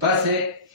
Pase.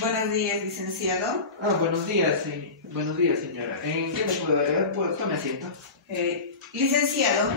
Buenos días, licenciado. Ah, buenos días, sí. Buenos días, señora. ¿En qué le puedo ayudar? Tome asiento. Eh, licenciado,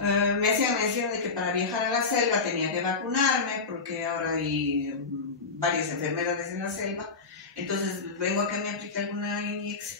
eh, me hacían mención de que para viajar a la selva tenía que vacunarme porque ahora hay mm, varias enfermedades en la selva. Entonces vengo a que me aplique alguna,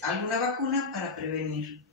alguna vacuna para prevenir.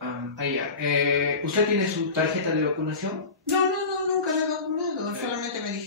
Ah, ahí ya. Eh, ¿Usted tiene su tarjeta de vacunación? No,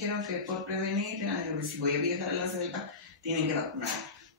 dijeron que por prevenir, si voy a viajar a la selva, tienen que vacunar.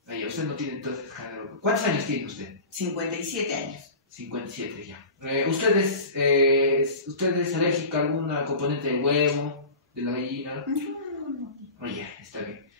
Ya. Usted no tiene entonces. ¿Cuántos años tiene usted? 57 años. 57 ya. Eh, ¿usted, es, eh, ¿Usted es alérgico a alguna componente del huevo, de la gallina? Oye, está bien.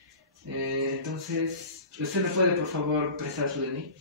Eh, entonces, ¿usted me puede por favor prestar su DNI?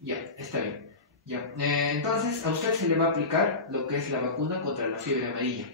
Ya, está bien. Ya. Eh, entonces, a usted se le va a aplicar lo que es la vacuna contra la fiebre amarilla.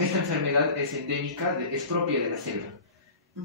Esta enfermedad es endémica, de- es propia de la selva.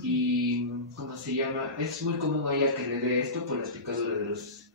Y, ¿cómo se llama? Es muy común allá que le dé esto por las picaduras de los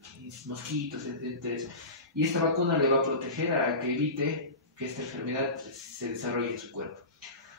mosquitos, entre eso. Y esta vacuna le va a proteger a que evite que esta enfermedad se desarrolle en su cuerpo.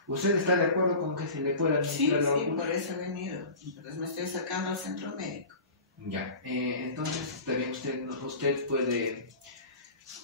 ¿Usted está de acuerdo con que se le pueda Sí, administrar la sí, vacuna? por eso he venido. Entonces me estoy sacando al centro médico. Ya, eh, entonces bien, usted, usted puede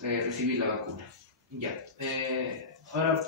eh, recibir la vacuna. Ya, eh, ahora,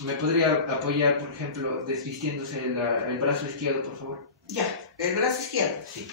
¿me podría apoyar, por ejemplo, desvistiéndose la- el brazo izquierdo, por favor? Ya, el brazo izquierdo. Sí.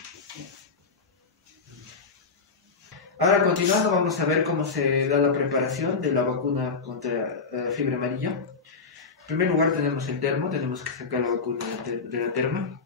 Ahora, continuando, vamos a ver cómo se da la preparación de la vacuna contra la fiebre amarilla. En primer lugar tenemos el termo, tenemos que sacar la vacuna de la ter- de la terma.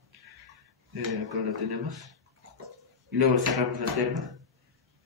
Eh, acá la tenemos. Y luego cerramos la terma.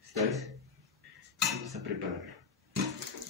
Esta vez. Vamos a prepararlo.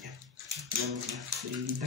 Ya. Ponemos la jeringuita.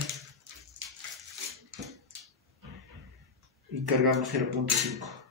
Y cargamos 0.5.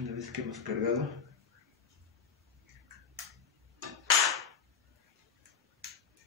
Una vez que hemos cargado,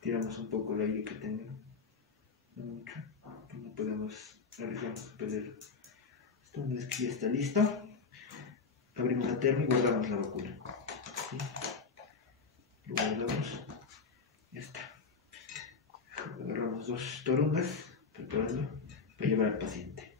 tiramos un poco el aire que tenga, no mucho, no podemos arriesgamos a perder. Esto una vez que ya está listo, abrimos la terma y guardamos la vacuna. Lo guardamos, ya está. Agarramos dos torundas, preparando para llevar al paciente.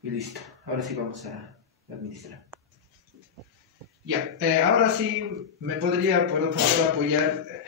Y listo, ahora sí vamos a administrar. Ya, eh, ahora sí me podría por favor apoyar. eh,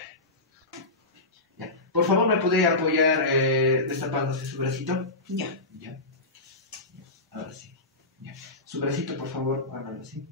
ya. Por favor, me podría apoyar eh, destapándose su bracito. Ya. Ya. Ya. Ahora sí. Ya. Su bracito, por favor, hágalo así.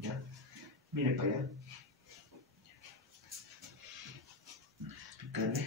Ya. Mire para allá. Picarle.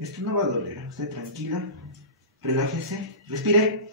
Esto no va a doler. Usted tranquila. Relájese. Respire.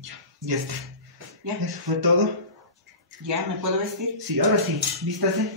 Ya, ya está. Ya. Eso fue todo. ¿Ya me puedo vestir? Sí, ahora sí. Vístase.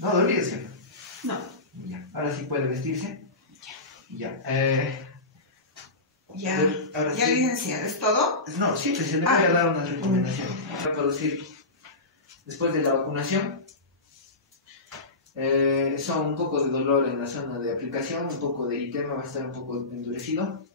No, olvídese. No. Ya, ahora sí puede vestirse. Ya. Eh, Ya. ahora ¿Ya, sí. licenciado? ¿Es todo? No, siempre se le Ah. voy a dar unas recomendaciones. Para producir después de la vacunación. eh, son un poco de dolor en la zona de aplicación, un poco de eritema, va a estar un poco endurecido.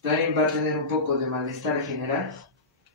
También va a tener un poco de malestar general,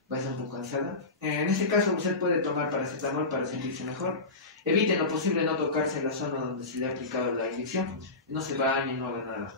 va a estar un poco cansada. Eh, en este caso usted puede tomar paracetamol para sentirse mejor. Evite lo posible no tocarse la zona donde se le ha aplicado la inyección. No se bañe, no haga nada.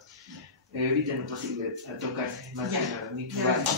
Eh, evite en lo posible a tocarse, más que nada, ni tubarse.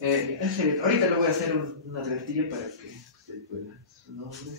Eh. Ahorita le voy a hacer un, una advertilla para que usted pueda. Su nombre.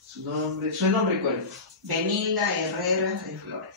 Su nombre. ¿Su nombre cuál es? Benilda Herrera de Flores.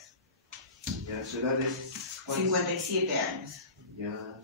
Ya, su edad es... ¿cuánto? 57 años. Ya,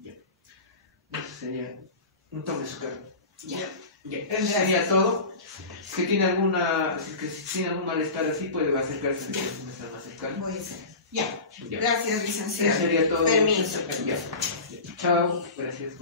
ya. Eso sería... Un tome su carro. Ya. Ya, eso sería todo. Si tiene alguna, si, que tiene algún malestar así, puede acercarse a sala más cercana. Voy a hacer. Ya. Ya. Gracias, Eso licenciado. sería todo. Permiso. Chao. Gracias.